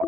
Oi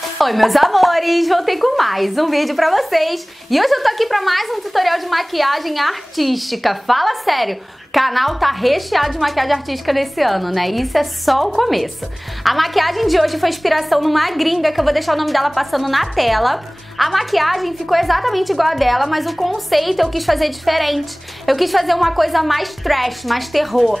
meus amores, voltei com mais um vídeo pra vocês e hoje eu tô aqui pra mais um tutorial de maquiagem artística. Fala sério, canal tá recheado de maquiagem artística nesse ano, né? Isso é só o começo. A maquiagem de hoje foi inspiração numa gringa que eu vou deixar o nome dela passando na tela. A maquiagem ficou exatamente igual a dela, mas o conceito eu quis fazer diferente. Eu quis fazer uma coisa mais trash, mais terror.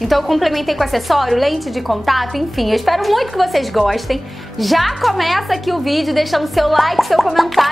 Então eu complementei com acessório, lente de contato, enfim. Eu espero muito que vocês gostem. Já começa aqui o vídeo deixando seu like, seu comentário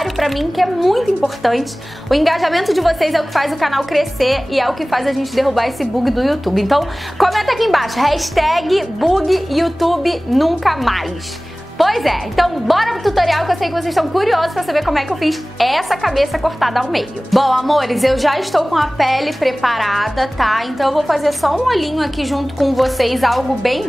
mim, que é muito importante. O engajamento de vocês é o que faz o canal crescer e é o que faz a gente derrubar esse bug do YouTube. Então comenta aqui embaixo, hashtag bug YouTube nunca mais. Pois é, então bora pro tutorial que eu sei que vocês estão curiosos pra saber como é que eu fiz essa cabeça cortada ao meio. Bom, amores, eu já estou com a pele preparada, tá? Então eu vou fazer só um olhinho aqui junto com vocês, algo bem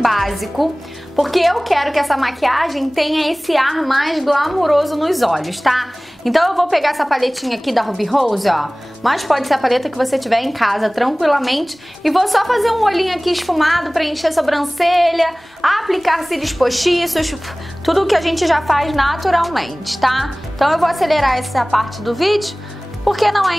básico, porque eu quero que essa maquiagem tenha esse ar mais glamuroso nos olhos, tá? Então eu vou pegar essa paletinha aqui da Ruby Rose, ó, mas pode ser a paleta que você tiver em casa tranquilamente e vou só fazer um olhinho aqui esfumado, preencher a sobrancelha, aplicar cílios postiços, tudo que a gente já faz naturalmente, tá? Então eu vou acelerar essa parte do vídeo, porque não é a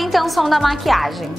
intenção da maquiagem.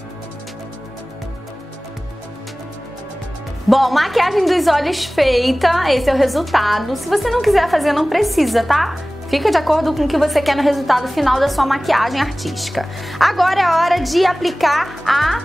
Bom, maquiagem dos olhos feita, esse é o resultado. Se você não quiser fazer, não precisa, tá? Fica de acordo com o que você quer no resultado final da sua maquiagem artística. Agora é a hora de aplicar a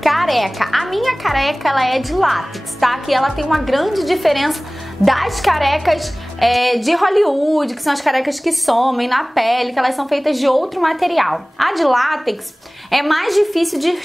careca. A minha careca ela é de látex, tá? Que ela tem uma grande diferença das carecas é, de Hollywood, que são as carecas que somem na pele, que elas são feitas de outro material. A de látex é mais difícil de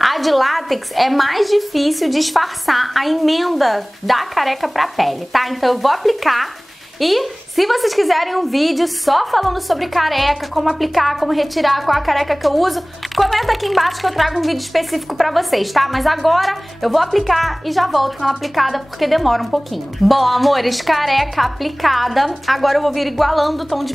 a de látex é mais difícil disfarçar a emenda da careca para a pele, tá? Então eu vou aplicar e se vocês quiserem um vídeo só falando sobre careca, como aplicar, como retirar, qual a careca que eu uso, comenta aqui embaixo que eu trago um vídeo específico pra vocês, tá? Mas agora eu vou aplicar e já volto com ela aplicada porque demora um pouquinho. Bom, amores, careca aplicada. Agora eu vou vir igualando o tom de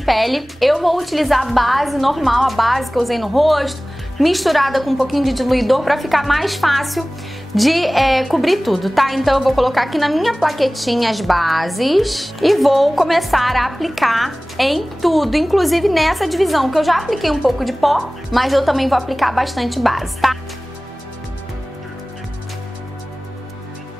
pele. Eu vou utilizar a base normal, a base que eu usei no rosto, misturada com um pouquinho de diluidor para ficar mais fácil de é, cobrir tudo, tá? Então eu vou colocar aqui na minha plaquetinha as bases e vou começar a aplicar em tudo, inclusive nessa divisão, que eu já apliquei um pouco de pó, mas eu também vou aplicar bastante base, tá?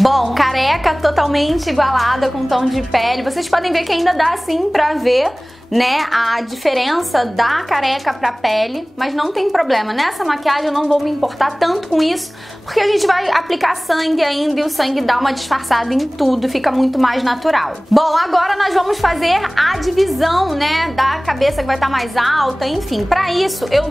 Bom, careca totalmente igualada com tom de pele. Vocês podem ver que ainda dá assim pra ver né, a diferença da careca pra pele, mas não tem problema. Nessa maquiagem eu não vou me importar tanto com isso, porque a gente vai aplicar sangue ainda e o sangue dá uma disfarçada em tudo, fica muito mais natural. Bom, agora nós vamos fazer a divisão, né, da cabeça que vai estar tá mais alta, enfim. Para isso eu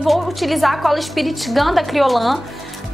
vou utilizar a cola Spirit Gun da Criolan,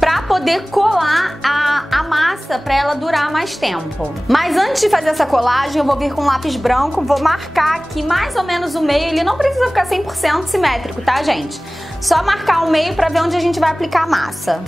para poder colar a, a massa para ela durar mais tempo. Mas antes de fazer essa colagem, eu vou vir com um lápis branco, vou marcar aqui mais ou menos o meio, ele não precisa ficar 100% simétrico, tá, gente? Só marcar o meio para ver onde a gente vai aplicar a massa.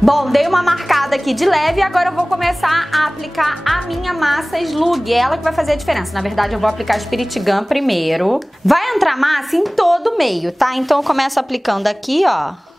Bom, dei uma marcada aqui de leve e agora eu vou começar a aplicar a minha massa Slug, ela que vai fazer a diferença. Na verdade, eu vou aplicar Spirit Gun primeiro. Vai entrar massa em todo o meio, tá? Então eu começo aplicando aqui, ó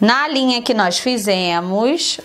na linha que nós fizemos.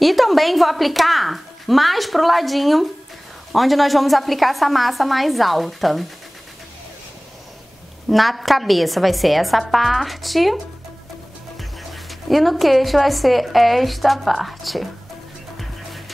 E também vou aplicar mais pro ladinho, onde nós vamos aplicar essa massa mais alta. Na cabeça vai ser essa parte. E no queixo vai ser esta parte.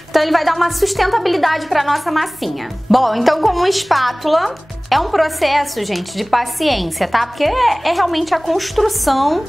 Então ele vai dar uma sustentabilidade para nossa massinha. Bom, então com uma espátula é um processo, gente, de paciência, tá? Porque é, é realmente a construção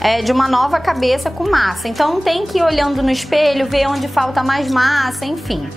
é, de uma nova cabeça com massa. Então tem que ir olhando no espelho, ver onde falta mais massa, enfim.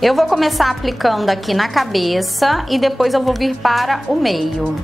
Eu vou começar aplicando aqui na cabeça e depois eu vou vir para o meio.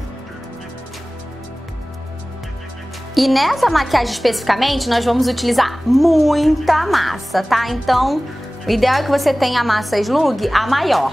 E nessa maquiagem especificamente, nós vamos utilizar muita massa, tá? Então, o ideal é que você tenha a massa slug a maior.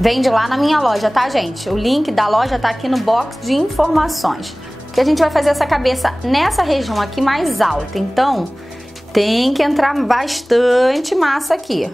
Vende lá na minha loja, tá, gente? O link da loja tá aqui no box de informações. Que a gente vai fazer essa cabeça nessa região aqui mais alta. Então, tem que entrar bastante massa aqui.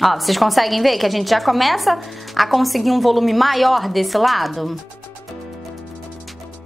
Ó, vocês conseguem ver que a gente já começa a conseguir um volume maior desse lado?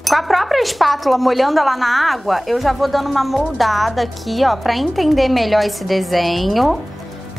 Com a própria espátula molhando ela na água, eu já vou dando uma moldada aqui, ó, pra entender melhor esse desenho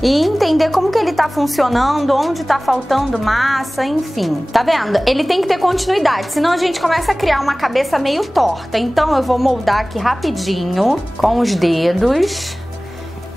e entender como que ele tá funcionando, onde tá faltando massa, enfim. Tá vendo? Ele tem que ter continuidade, senão a gente começa a criar uma cabeça meio torta. Então eu vou moldar aqui rapidinho com os dedos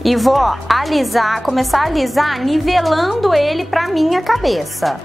e vou ó, alisar, começar a alisar nivelando ele pra minha cabeça.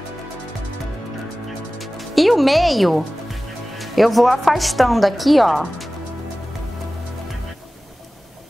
E o meio eu vou afastando aqui, ó,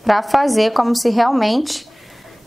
pra fazer como se realmente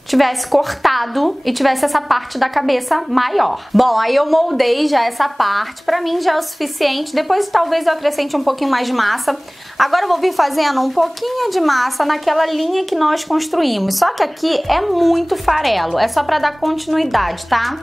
tivesse cortado e tivesse essa parte da cabeça maior. Bom, aí eu moldei já essa parte, pra mim já é o suficiente, depois talvez eu acrescente um pouquinho mais de massa. Agora eu vou vir fazendo um pouquinho de massa naquela linha que nós construímos, só que aqui é muito farelo, é só pra dar continuidade, tá?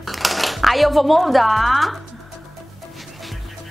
Aí eu vou moldar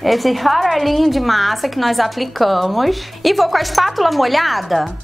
esse farelinho de massa que nós aplicamos e vou com a espátula molhada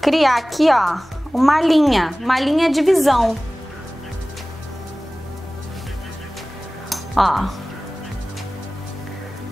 criar aqui, ó, uma linha, uma linha de visão. Ó.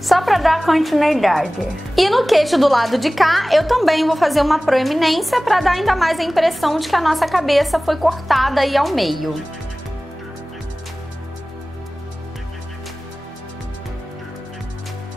Só para dar continuidade. E no queixo do lado de cá, eu também vou fazer uma proeminência para dar ainda mais a impressão de que a nossa cabeça foi cortada aí ao meio.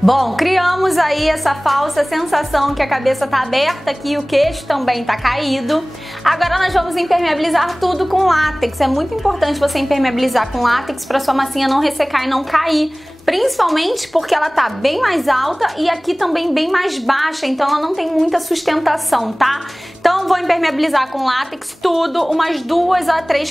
Bom, criamos aí essa falsa sensação que a cabeça tá aberta aqui, o queixo também tá caído. Agora nós vamos impermeabilizar tudo com látex. É muito importante você impermeabilizar com látex para sua massinha não ressecar e não cair. Principalmente porque ela tá bem mais alta e aqui também bem mais baixa, então ela não tem muita sustentação, tá? Então vou impermeabilizar com látex tudo, umas duas a três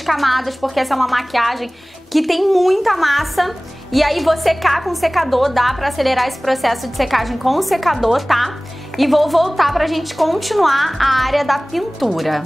camadas, porque essa é uma maquiagem que tem muita massa e aí vou secar com secador, dá pra acelerar esse processo de secagem com o secador, tá? E vou voltar pra gente continuar a área da pintura.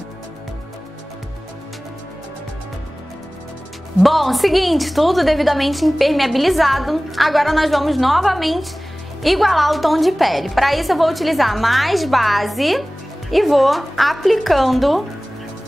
Bom, seguinte, tudo devidamente impermeabilizado. Agora nós vamos novamente igualar o tom de pele. Para isso eu vou utilizar mais base e vou aplicando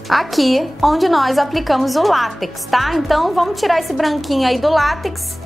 aqui onde nós aplicamos o látex, tá? Então vamos tirar esse branquinho aí do látex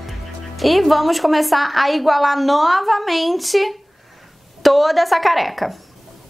e vamos começar a igualar novamente toda essa careca.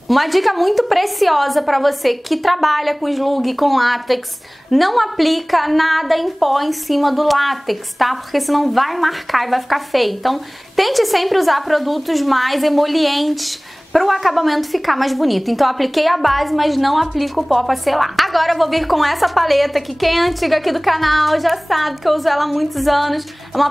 Uma dica muito preciosa para você que trabalha com slug, com látex, não aplica nada em pó em cima do látex, tá? Porque senão vai marcar e vai ficar feio. Então, tente sempre usar produtos mais emolientes para o acabamento ficar mais bonito. Então apliquei a base, mas não aplico o pó para selar. Agora eu vou vir com essa paleta que quem é antiga aqui do canal já sabe que eu uso ela há muitos anos. É uma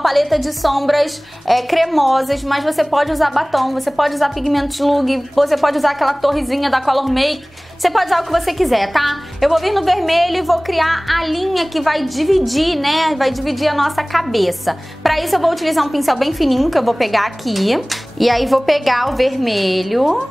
paleta de sombras é, cremosas, mas você pode usar batom, você pode usar pigmento lug, você pode usar aquela torrezinha da Color Make você pode usar o que você quiser, tá? Eu vou vir no vermelho e vou criar a linha que vai dividir, né? Vai dividir a nossa cabeça. Para isso eu vou utilizar um pincel bem fininho que eu vou pegar aqui. E aí vou pegar o vermelho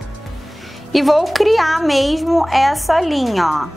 e vou criar mesmo essa linha, ó.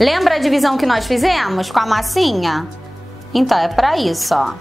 Lembra a divisão que nós fizemos com a massinha? Então é para isso, ó.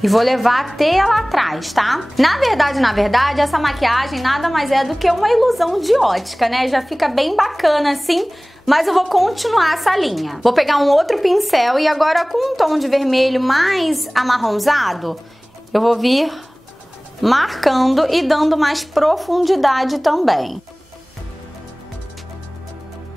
E vou levar até lá atrás, tá? Na verdade, na verdade, essa maquiagem nada mais é do que uma ilusão de ótica, né? Já fica bem bacana assim, mas eu vou continuar essa linha. Vou pegar um outro pincel e agora com um tom de vermelho mais amarronzado, eu vou vir marcando e dando mais profundidade também.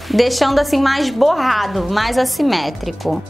Deixando assim mais borrado, mais assimétrico.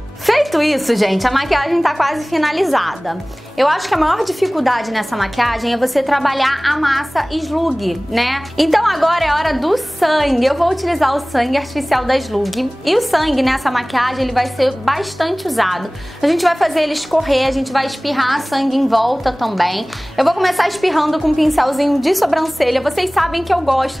Feito isso, gente, a maquiagem tá quase finalizada. Eu acho que a maior dificuldade nessa maquiagem é você trabalhar a massa slug, né? Então agora é hora do sangue. Eu vou utilizar o sangue artificial da slug. E o sangue nessa maquiagem, ele vai ser bastante usado. A gente vai fazer ele escorrer, a gente vai espirrar sangue em volta também. Eu vou começar espirrando com um pincelzinho de sobrancelha. Vocês sabem que eu gosto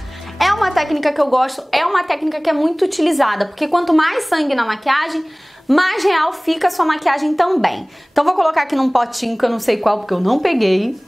é uma técnica que eu gosto, é uma técnica que é muito utilizada, porque quanto mais sangue na maquiagem, mais real fica a sua maquiagem também. Então vou colocar aqui num potinho que eu não sei qual, porque eu não peguei.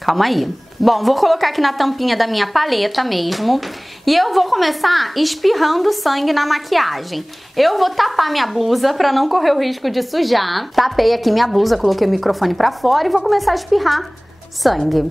Calma aí. Bom, vou colocar aqui na tampinha da minha paleta mesmo. E eu vou começar espirrando sangue na maquiagem. Eu vou tapar minha blusa para não correr o risco de sujar. Tapei aqui minha blusa, coloquei o microfone para fora e vou começar a espirrar sangue.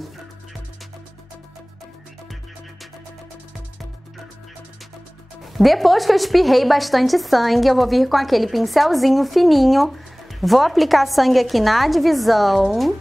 Depois que eu espirrei bastante sangue, eu vou vir com aquele pincelzinho fininho, vou aplicar sangue aqui na divisão.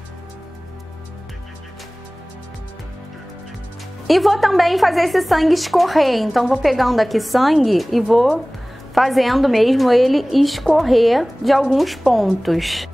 E vou também fazer esse sangue escorrer, então vou pegando aqui sangue e vou fazendo mesmo ele escorrer de alguns pontos.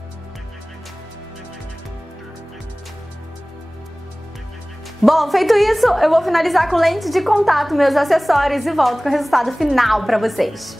Bom, feito isso, eu vou finalizar com lente de contato, meus acessórios e volto com o resultado final para vocês.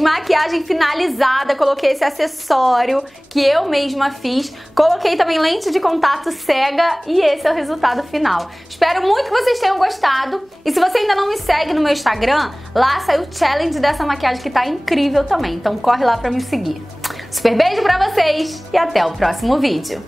Maquiagem finalizada, coloquei esse acessório que eu mesma fiz, coloquei também lente de contato cega e esse é o resultado final. Espero muito que vocês tenham gostado e se você ainda não me segue no meu Instagram, lá saiu o challenge dessa maquiagem que tá incrível também, então corre lá pra me seguir. Super beijo pra vocês e até o próximo vídeo.